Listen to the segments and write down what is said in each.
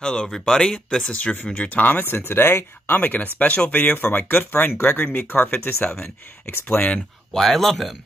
Hello everybody, this is Drew from Drew Thomas, and today I'm making a special video for my good friend Gregory Amicar 57, explaining why I love him.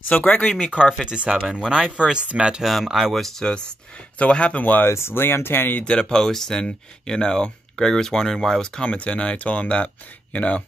So Gregory Amicar 57, when I first met him, I was just... So what happened was, Liam Tanny did a post, and, you know, Gregory was wondering why I was commenting, and I told him that, you know,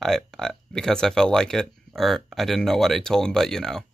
I, I because I felt like it, or I didn't know what I told him, but, you know,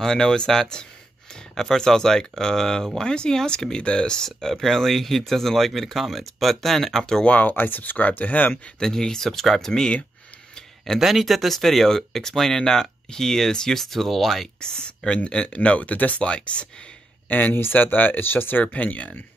all I know is that at first I was like, uh, why is he asking me this? Apparently he doesn't like me to comment. But then after a while, I subscribed to him, then he subscribed to me. And then he did this video explaining that he is used to the likes, or uh, no, the dislikes. And he said that it's just their opinion.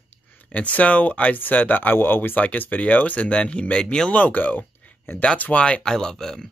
And so I said that I will always like his videos, and then he made me a logo. And that's why I love him.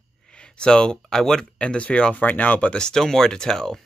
So I would end this video off right now, but there's still more to tell.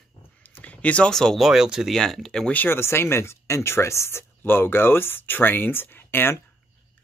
He's also loyal to the end, and we share the same in interests, logos, trains, and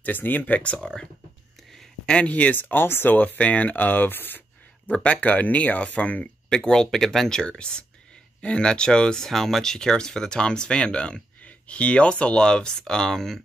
Disney and Pixar. And he is also a fan of Rebecca and Nia from Big World Big Adventures. And that shows how much he cares for the Tom's fandom. He also loves, um,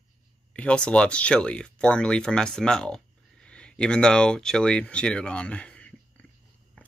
he also loves Chili, formerly from SML. Even though Chili cheated on,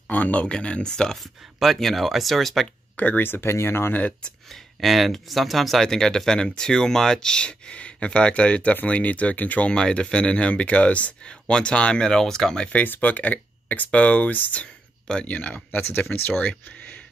on Logan and stuff. But, you know, I still respect Gregory's opinion on it. And sometimes I think I defend him too much. In fact, I definitely need to control my defending him because one time it almost got my Facebook e exposed. But, you know, that's a different story.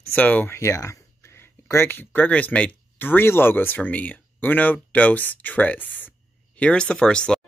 So, yeah. Greg Gregory has made three logos for me. Uno, dos, tres. Here is the first logo.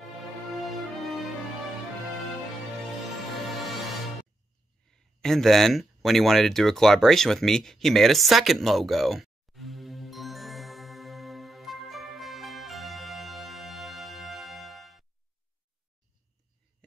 And then when he wanted to do a collaboration with me, he made a second logo.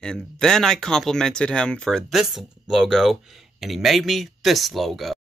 And then I complimented him for this logo, and he made me this logo.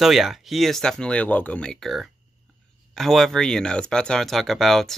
So yeah, he is definitely a logo maker. However, you know, it's about time to talk about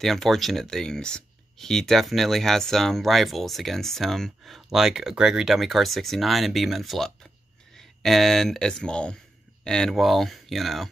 the unfortunate things. He definitely has some rivals against him, like Gregory Dummy Car 69 and B Beeman Flip. And Ismail. And, well, you know,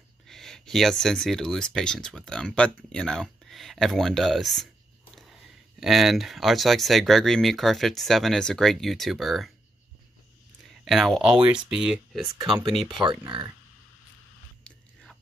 he has tendency to lose patience with them. But, you know, everyone does. And I'd like to say Gregory Amicar 57 is a great YouTuber and I will always be his company partner.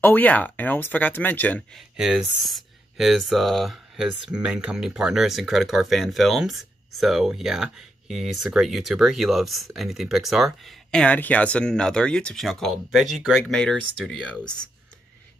Oh yeah, and I almost forgot to mention his his uh his main company partner is in Credit Card Fan Films. So yeah, he's a great YouTuber. He loves anything Pixar, and he has another YouTube channel called Veggie Greg Mater Studios.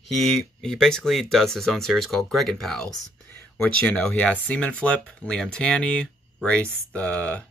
He he basically does his own series called Greg and Pals, which you know he has Seaman Flip, Liam Tanny, Race the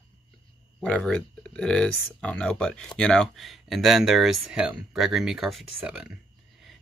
whatever it is. I don't know, but you know. And then there's him, Gregory Amicar 57.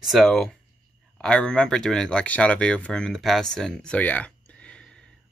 So I remember doing a like out video for him in the past, and so yeah.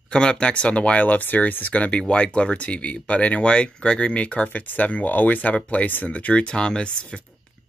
Coming up next on the Why I Love series is going to be Wyatt Glover TV. But anyway, Gregory Amicar 57 will always have a place in the Drew Thomas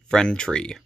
friend tree.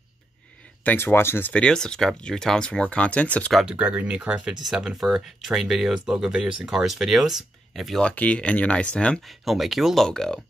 Thanks for watching this video. Subscribe to Drew Thomas for more content. Subscribe to Gregory Amicar 57 for train videos, logo videos, and cars videos. If you're lucky and you're nice to him, he'll make you a logo.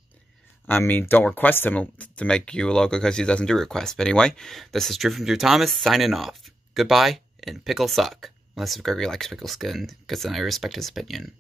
I mean, don't request him to make you a logo because he doesn't do requests. But anyway, this is Drew from Drew Thomas signing off. Goodbye, and pickle suck. Unless if Gregory likes pickle skin, because then I respect his opinion.